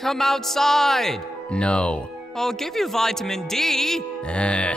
Come outside. No. I'll give you vitamin D Eh.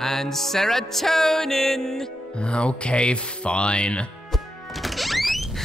and serotonin. Okay, fine.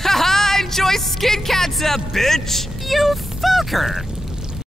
Haha, enjoy skin cancer, bitch! You fucker!